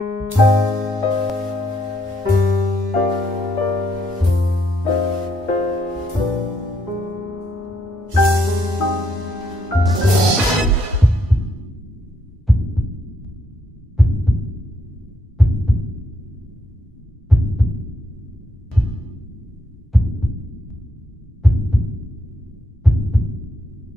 Angel,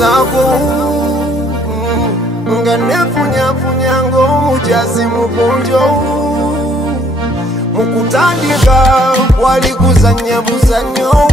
zako nganefunyafunya ngo mujazi mugonjo mukutandika walikuzanya buzanyo.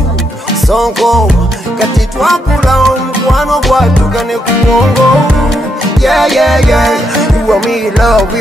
Songo kati twakula omukwano gwatukane ku yeah, yeah, yeah. You me love,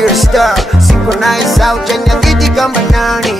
Synchronize out and you get the nani.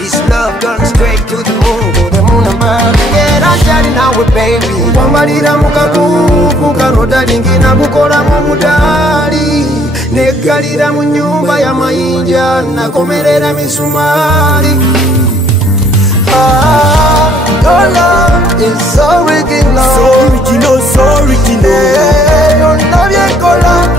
This love done straight to the moon, to the moon and back. Yeah, I'm shining now with baby. Wamalira mukakuku kano talingina kukola mu mudali. Negalira mu nyumba ya mayinja nakomerera misumari.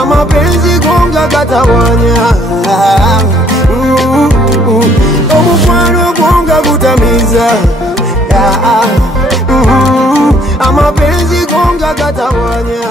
Amapenzi gonga gatawanya. Omukwano gonga gutamiza. Amapenzi gonga gatawanya.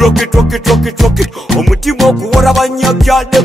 Rocket, rocket, rocket, rocket. Omutima okuwola banyakyadde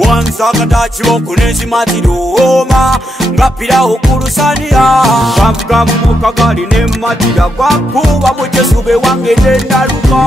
wansakata kiboko n'ekimatiro ooma ngappirawo ku lusaniya bavuga mu mukagali n'emumatira gwakuba mu jesu be wange nendaluka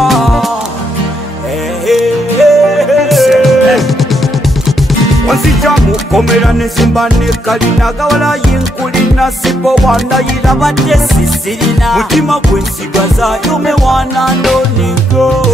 wanzija mukomera nezimba nekalina gawala yinkulina sipo wandayira badde sisirina. Mutima gwensigaza yume wanandonigo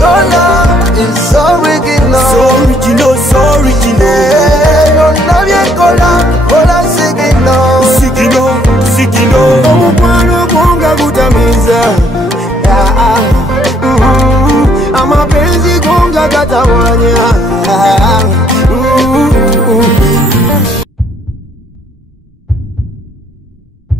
Lola ah, is so wicked.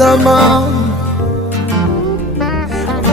Mulungi okuzama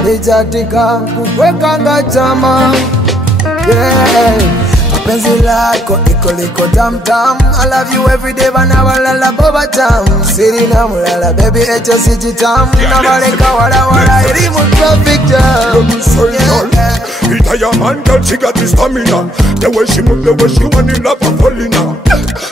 lijatika kukweka nga chama yeah. Mapenzi lako iko liko tamtam I love you every day bana balala boba tam sirina mulala baby ekyo sikitam nabaleka walawala eri mu traffic jam yeah. Itaya man, girl, she got the stamina. The way she move, the way she want it, love her falling now.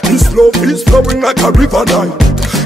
This love is flowing like a river Nile.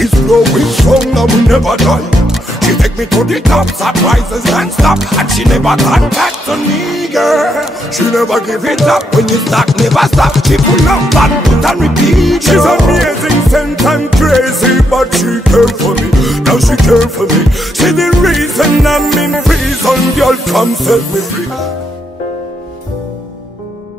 It's flowing strong, now we never die. She take me to the top, surprises and stop, and she never turn back to me, girl. She never give it up when you start, never stop. She pull up and put and repeat. She's amazing, sent and crazy, but she care for me. Now she care for me. She the reason I'm in prison, girl, come set me free.